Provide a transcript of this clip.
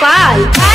pai. Ah!